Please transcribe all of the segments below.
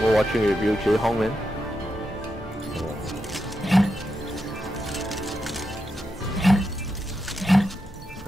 We're watching a review to Hongren.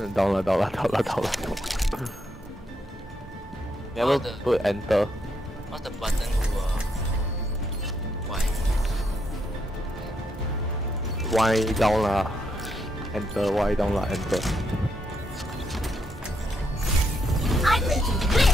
Down la, down la, down la, down la. Never the, put enter. What's the button to Why Y? Down la. Enter, Why down la, enter. I'm ready.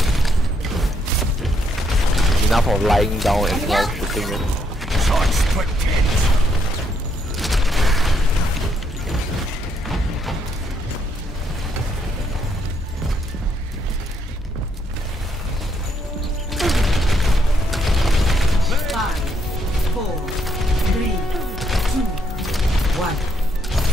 Enough of lying down and now shooting it.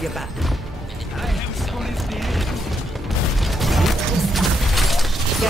I have your back.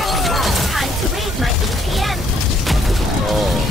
Time to raise my APM. Oh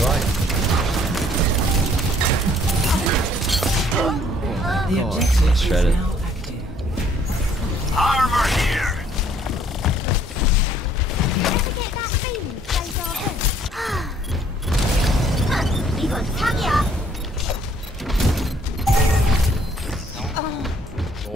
god. The objective is now active.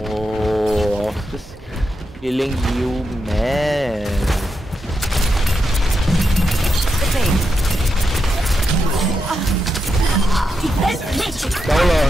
Oh, I was just killing you, man. Defense matrix. Dollar.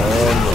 Oh no.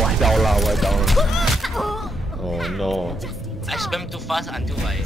Why dollar? Why dollar? Oh no. I spam too fast until I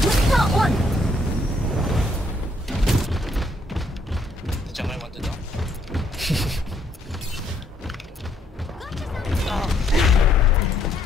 Booster on. the jungle want to know. Oh.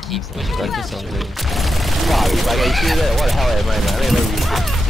Keep pushing. Try to something. Wow, if I can see that, what the hell am I, man? I don't even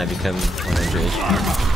I become 100 HP.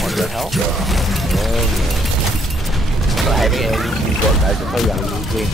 What the hell? Oh. You got guys. You are losing.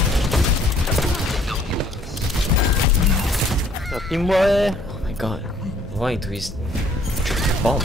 Oh my god. Why do his bomb?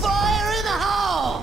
Fire in the hole!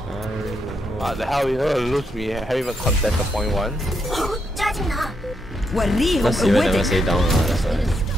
What the hell? You know, lose me. Have you even contested point one. 我厉害，我 never say down ah,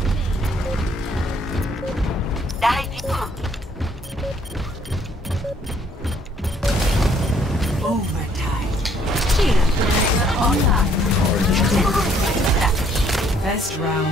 Best round.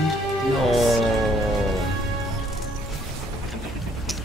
No.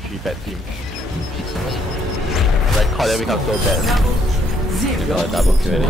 Three bad team. Like, how that become so bad? You Zero. got a double kill. Eh?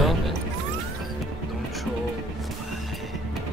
Don't throw.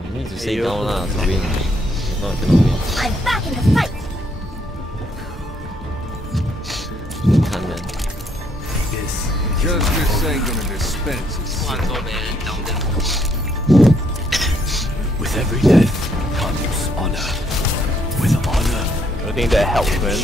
You need to say Hey, yo. down lah to win. If not, cannot win. I'm back in the fight. Justice ain't gonna dispense its One throw there, down there. With every death comes honor. With honor, I don't think that helps, man.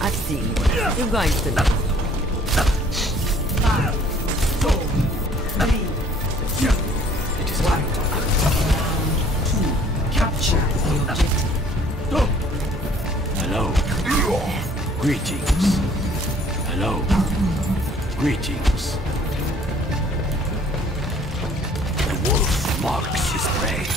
I've seen you. You're going to love.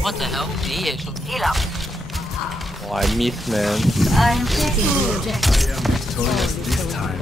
What the hell? Heal up. Oh, I missed, man. I'm taking the objective. I am victorious this time,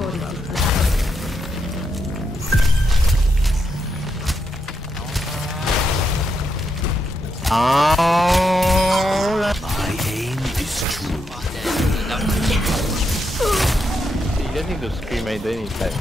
Oh, my aim is true. You don't need to scream, I don't need that.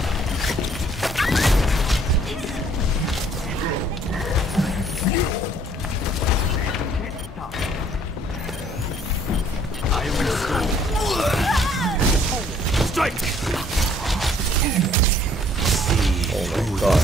god.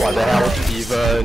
What the hell Steven?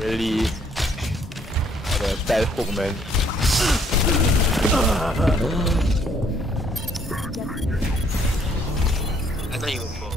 Really? What a bad hook, man. I thought you were fall.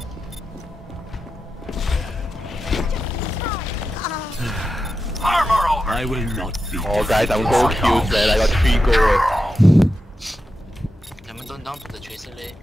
Armor over! I will not be. Oh guys, I'm gold kills man, I got 3 gold. Haven't don't dump the tracer lane.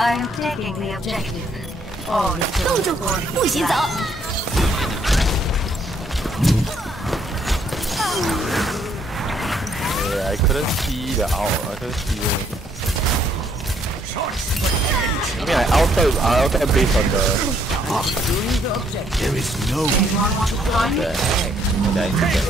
I'm taking the objective. Oh, 冻住，不许走！ Yeah, I couldn't see the owl. I couldn't see it. I mean, I outside, I outside based on the. There is no What the heck? What the heck?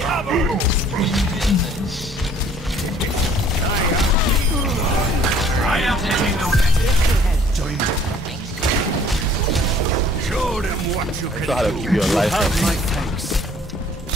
show them what you I know how to keep you alive. man. my thanks.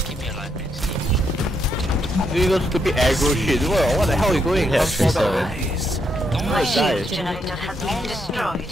Keep me alive, man. Steve. Doing those stupid aggro shit. What, what the hell are you doing? Yeah, Come sure, fall down, sorry. man. Eyes. Don't Nice worry. guys. Generator has been destroyed.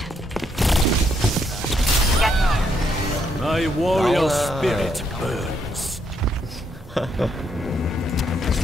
My warrior Ah. spirit burns.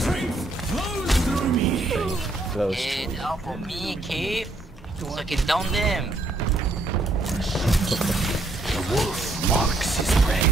Strength flows through me. Close. Get out for me, cave. So I can down them. The wolf marks his prey.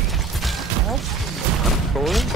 Trolling?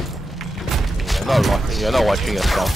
You're not watching. You're not watching yourself.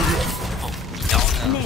Play. Down them.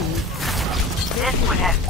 This would have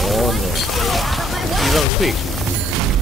Oh no. Even quick. No,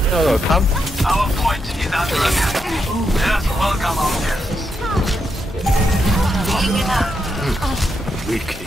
Oh, come. Our point is under attack. Let us welcome our guests. Weakly.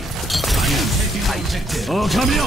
Oh, come here!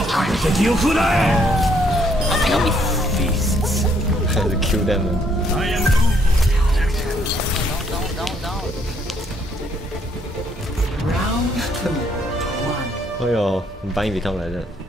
Feasts. I had to kill them. I am Don't, don't, don't. Round. One. Oh, yo, I'm buying become like that.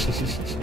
Ha, ha, ha, ha.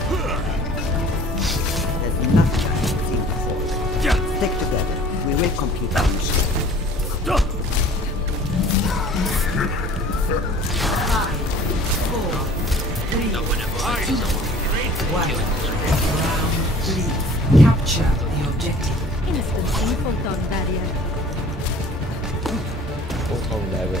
普通 level。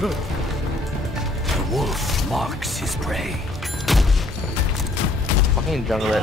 The wolf marks his prey. Fucking jungler.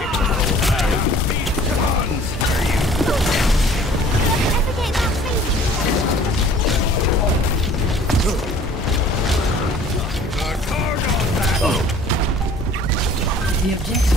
The objective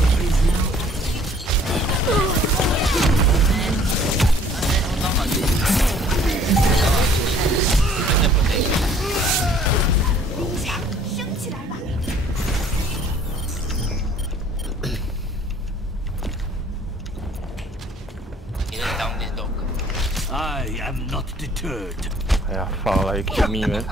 I am not deterred. Yeah, fuck, like, kill me, man.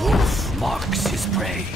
Wolf marks his prey.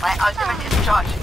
My ultimate is charged.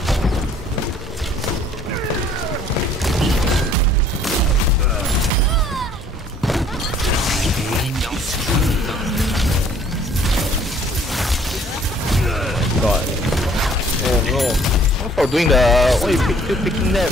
Doing the. Why you pick, picking them?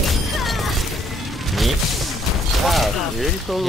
Me? Ah, you really so low.